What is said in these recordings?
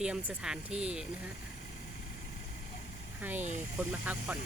เตรียมสถานที่นะฮะให้คนมาพักผ่อน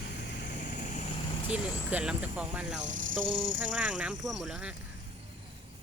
ที่เขื่อนลำตะคองบ้านเรา ตรงข้างล่างน้ำท่วมหมดแล้วฮะ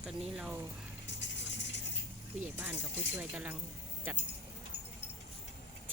ตอนนี้เราผู้ใหญ่บ้านกับผู้ช่วยกำลังจัด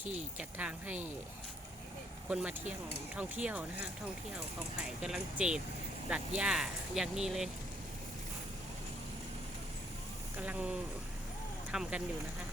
ที่จัดทางให้คนมาเที่ยวท่องเที่ยวนะฮะท่องเที่ยวของไผ่กำลังเจดดัดหญ้าอย่างนี้เลยกำลังทำกันอยู่นะคะ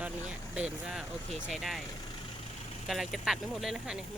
ตอนนี้เดินก็โอเคใช้ได้กำลังจะตัดไม่หมดเลยนะคะเนี่ย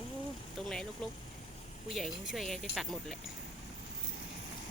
ตรงไหนลุกๆ ผู้ใหญ่ผู้ช่วยกันจะตัดหมดแหละ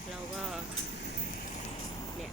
เราก็เนี่ย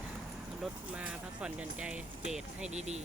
รถมาพักผ่อนหย่อนใจเจดให้ดี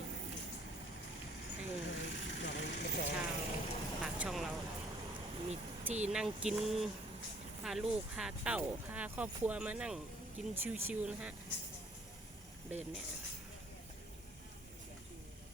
ๆ ให้ชาวปากช่องเรา มีที่นั่งกินพาลูกพาเต้าพาครอบครัวมานั่งกินชิวๆนะฮะ เดินเนี่ย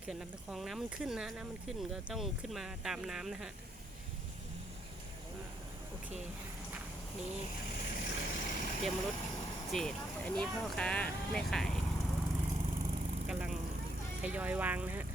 ขื่อนลำตะคองน้ำมันขึ้นนะน้ำมันขึ้นก็ต้องขึ้นมาตามน้ำนะฮะโอเค นี่เตรียมรถเจดอันนี้พ่อค้าแม่ขายกำลังทยอยวางนะฮะ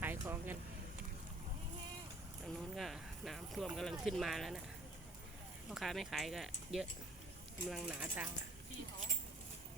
ขายของกันตรงนู้นก็น้ำท่วมกำลังขึ้นมาแล้วนะพ่อค้าไม่ขายก็เยอะกำลังหนาตา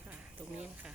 ค่ะ ตรงนี้ค่ะ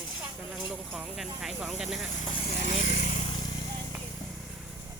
นี่ กำลังลงของกันขายของกันนะฮะงานนี้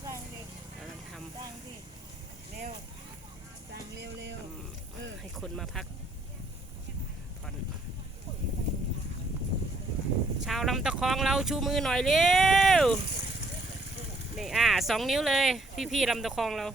สั่งดิกำลังทำสั่งดิเร็วสั่งเร็วเร็วทเออำให้คนมาพักผ่อนชาวลำตะคองเราชูมือหน่อยเร็วนี่อ่าสองนิ้วเลย พี่ๆลำตะคองเรา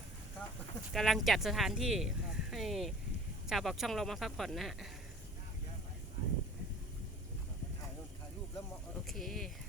กำลังจัดสถานที่ให้ชาวปากช่องเรามาพักผ่อนนะฮะ ถ่ายรูปถ่ายรูปแล้วมอง โอ เคถ